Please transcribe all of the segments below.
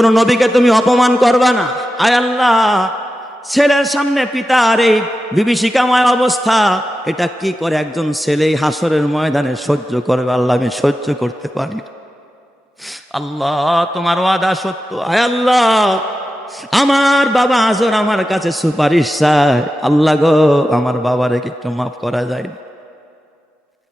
কোন নবীকে তুমি অপমান করবা না। আয় আল্লাহ, ছেলের সামনে পিতার এই বিভীষিকাময় অবস্থা, এটা কি করে একজন ছেলে হাসরের ময়দানে সহ্য করবে? আল্লাহ, আমি সহ্য করতে পারি আল্লাহ, তোমার ওয়াদা সত্য। আয় আল্লাহ, আমার বাবা আজর আমার কাছে সুপারিশ চায়। আল্লাহ গো, আমার বাবারে একটু মাফ করা যায়?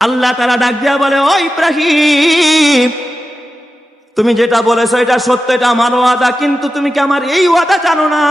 আল্লাহ তারা ডাক দিয়া বলে, ও ইব্রাহিম তুমি যেটা বলেছ এটা সত্য, এটা আমার ওয়াদা, কিন্তু তুমি কি আমার এই ওয়াদা জানো না?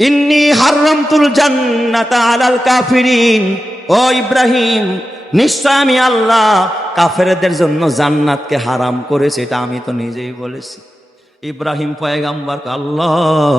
ইন্নি হারামতুল জান্নাতা আলাল কাফিরিন। ও ইব্রাহিম, নিশ্চয় আমি আল্লাহ কাফেরদের জন্য জান্নাতকে হারাম করেছি, এটা আমি তো নিজেই বলেছি। ইব্রাহিম পয়গাম্বার, আল্লাহ,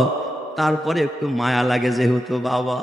তারপরে একটু মায়া লাগে যেহেতু বাবা।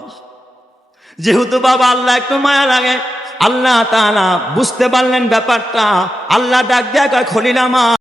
যেহেতু বাবা, আল্লাহ একটু মায়া লাগে। আল্লাহ তালা বুঝতে পারলেন ব্যাপারটা। আল্লাহ ডাক দেয়া খলিলামা